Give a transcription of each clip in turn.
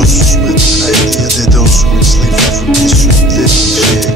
idea that those who Africans should live in fear.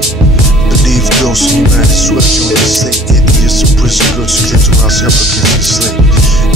Believe those who United Sweat join the state. Idiots in prison, girls who clitorize Africans enslaved.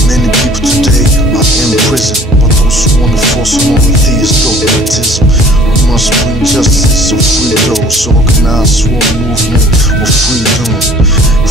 Many people today are in prison, but those who wanna force them on these dogmatism. We must bring justice and free those organized war movement of freedom.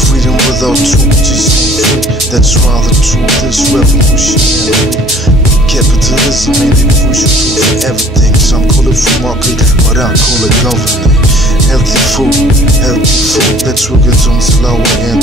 Freedom without truth ain't free. That's why the truth is revolutionary. Capitalism ain't crucial tool for everything. Some call it free market, but I call it governing. Healthy food, healthy food. Let's work it on slow and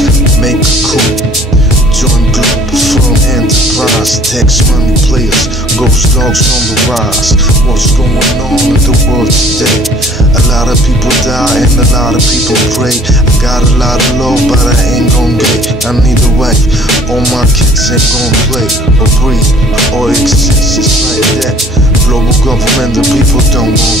make a coup. Join Globalfirm enterprise. Tax money players, GhostDogz on the rise. What's going on in the world today? A lot of people die and a lot of people pray. I got a lot of love, but I ain't gon' get. I need a wife. All my kids ain't gon' play or breathe or exist just like that. Global government, the people don't want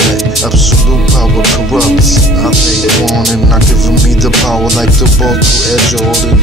that. Absolute power corrupts. How they want it, not giving me the power like the ball to Air Jordan.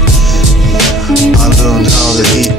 I learned how to eat,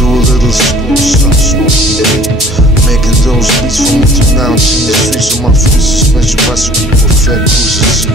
do a little school, stop smoking. Making those beats for me to lounge in the streets of my free suspension bicycle with fat cruisers.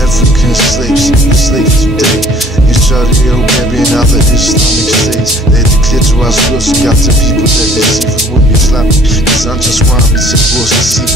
African slaves, slaves today. Arabia and other Islamic states, they declare to us got the people that they see for would Islamic. Cause I'm just why it's.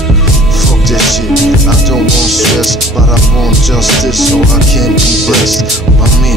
Fuck that shit, I don't want stress, but I want justice so I can be blessed. By me,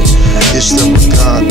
it's the God,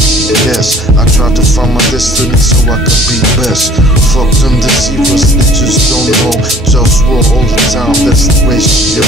yes. I try to find my destiny so I can be best. Fuck them deceivers, they just don't know. Just war all the time, that's the ratio.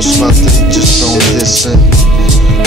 Those, but they just don't listen.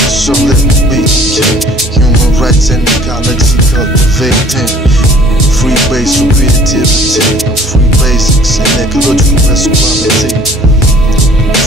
So let me. Human rights and ecology cultivating. Free base for creativity. Free basics and ecological equality.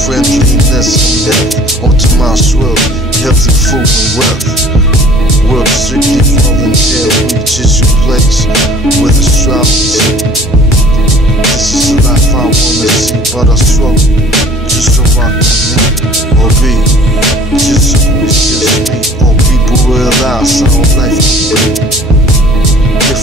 Friendliness and health. Optimized world. Healthy food and wealth.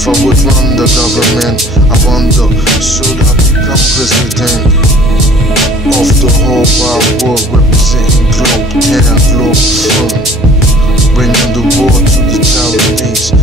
If I would run the government, I wonder, should I become president of the whole wide world, representing globe, and globe fun? Bringing the war to the Taiwanese.